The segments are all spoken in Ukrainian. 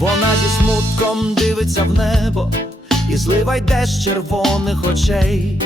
оком дивиться в небо, і злива йде з червоних очей.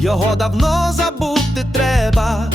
Його давно забути треба,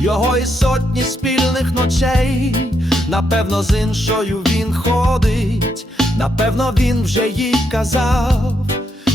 його і сотні спільних ночей. Напевно, з іншою він ходить, напевно, він вже їй казав,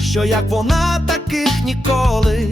що як вона таких ніколи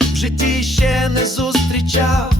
в житті ще не зустрічав,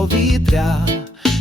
повітря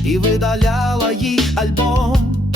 і видаляла їх альбом,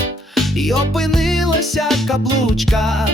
і опинилася каблучка,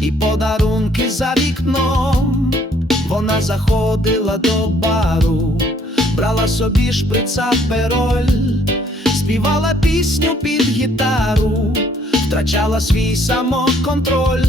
і подарунки за вікном. Вона заходила до бару, брала собі шприца пероль, співала пісню під гітару, втрачала свій самоконтроль,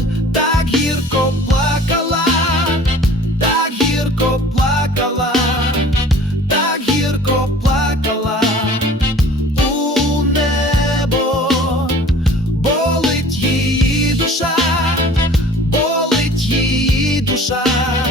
shine.